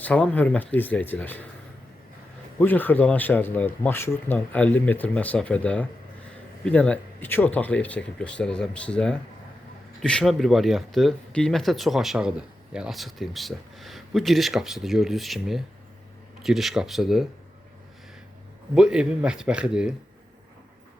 Salam hörmətli izləyicilər. Bu gün Xırdalan şəhərində marşrutla 50 metr məsafədə bir dənə 2 otaqlı ev çəkib göstərəcəm sizə. Düşmə bir variantdır. Qiyməti çox aşağıdır. Yəni açıq deyim sizə. Bu giriş qapısıdır gördüyünüz kimi. Giriş qapısıdır. Bu evin mətbəxidir.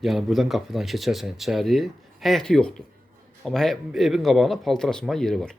Yəni buradan qapıdan keçərsən içəri, həyəti yoxdur. Amma hə evin qabağında paltar asma yeri var.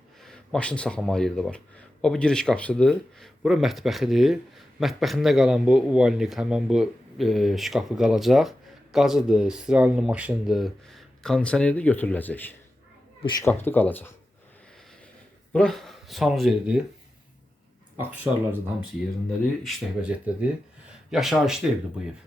Maşın saxlama yeri də var. O bu giriş qapısıdır. Bura mətbəxidir. Mətbəxində qalan bu uvalnik həmin bu e, şkafı qalacaq. Qazıdır, istiralini maşındır, kondisionerdir götürüləcək. Bu şkafdır qalacaq. Bura sanuz yeridir. Aksesuarlar da hamısı yerindədir, işlək vəziyyətdədir. Yaşayışlı evdir bu ev.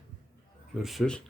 Görürsüz?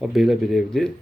O belə bir evdir.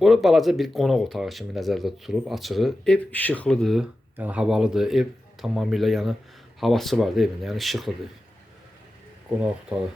Ora balaca bir qonaq otağı kimi nəzərdə tutulub, açığı. Ev işıqlıdır, yəni havalıdır. Ev tamamilə yəni havası var da evin, yəni işıqlıdır. Qonaq otağı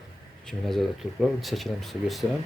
kimi nəzərdə tutulub. Bunu çəkirəm sizə göstərəm.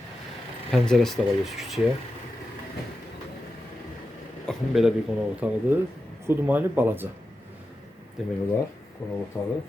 Pəncərəsi də var göz küçüyə. Baxın belə bir qonaq otağıdır. Xudmani balaca. Demək olar qonaq otağı.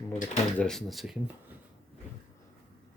Burada pəncərəsini də çəkim.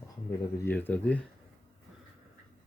Baxın belə bir yerdədir.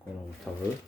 Qonaq otağı.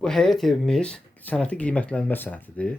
Bu həyət evimiz sənəti qiymətlənmə sənətidir.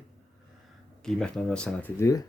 Qiymətlənmə sənətidir.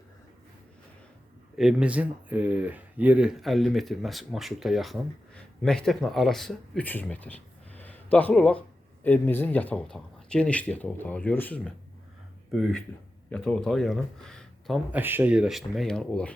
Evimizin e, yeri 50 metr marşruta yaxın. Məktəblə arası 300 metr. Daxil olaq evimizin yataq otağına. Genişdir yataq otağı, görürsünüzmü? Böyükdür. Yataq otağı yəni tam əşya yerləşdirmək yəni olar.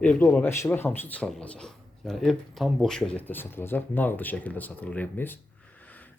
Evdə olan əşyalar hamısı çıxarılacaq. Yəni ev tam boş vəziyyətdə satılacaq. Nağd şəkildə satılır evimiz.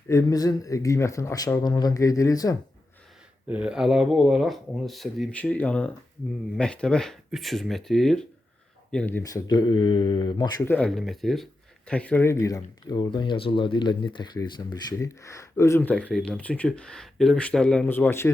Evimizin e, qiymətini aşağıdan oradan qeyd edəcəm. E, əlavə olaraq onu sizə deyim ki, yəni məktəbə 300 metr, yenə deyim sizə e, marşrutu 50 metr. Təkrar edirəm. Oradan yazırlar deyirlər niyə təkrar edirsən bir şeyi. Özüm təkrar edirəm. Çünki elə müştərilərimiz var ki,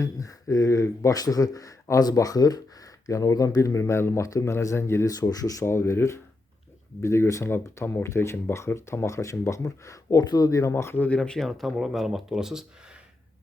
başlığı az baxır. Yəni oradan bilmir məlumatı, mənə zəng edir, soruşur, sual verir. Bir də görsən lap tam ortaya kimi baxır, tam axıra kimi baxmır. Ortada deyirəm, axırda deyirəm ki, yəni tam olaraq məlumatlı olasınız.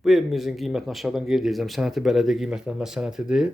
Bu evimizin qiymətini aşağıdan qeyd edəcəm. Sənəti bələdiyyə qiymətlənmə sənətidir.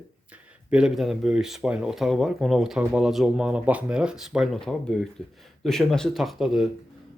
Belə bir dənə böyük spalni otağı var. Qonaq otağı balaca olmağına baxmayaraq spalni otağı böyükdür. Döşəməsi taxtadır,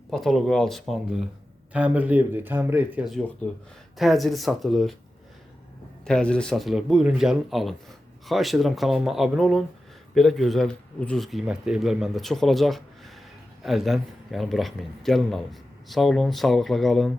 patoloqu alçıpandır, təmirli evdir, təmirə ehtiyac yoxdur. Təcili satılır. Təcili satılır. Buyurun gəlin alın. Xahiş edirəm kanalıma abunə olun. Belə gözəl, ucuz qiymətli evlər məndə çox olacaq. Əldən yəni buraxmayın. Gəlin alın. Sağ olun, sağlıqla qalın.